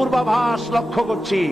পূর্বাভাস লক্ষ্য করছি।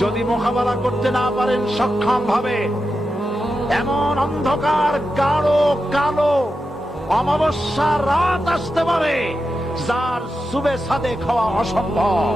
যদি মোকাবেলা করতে না পারেন সক্ষম ভাবে এমন অন্ধকার গাঢ়, কালো অমাবস্যার রাত আসতে পারে, যার সুবে সাদে খাওয়া অসম্ভব।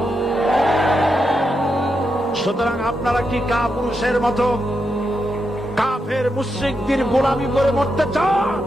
সুতরাং আপনারা কি কা পুরুষের মতো কাফের মুশ্রিকদের গোলামি করে মরতে চান?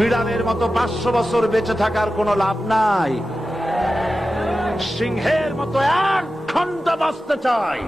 বিড়ালের মতো পাঁচশো বছর বেঁচে থাকার কোনো লাভ নাই। সিংহের মতো এক ঘণ্টা বাঁচতে চাই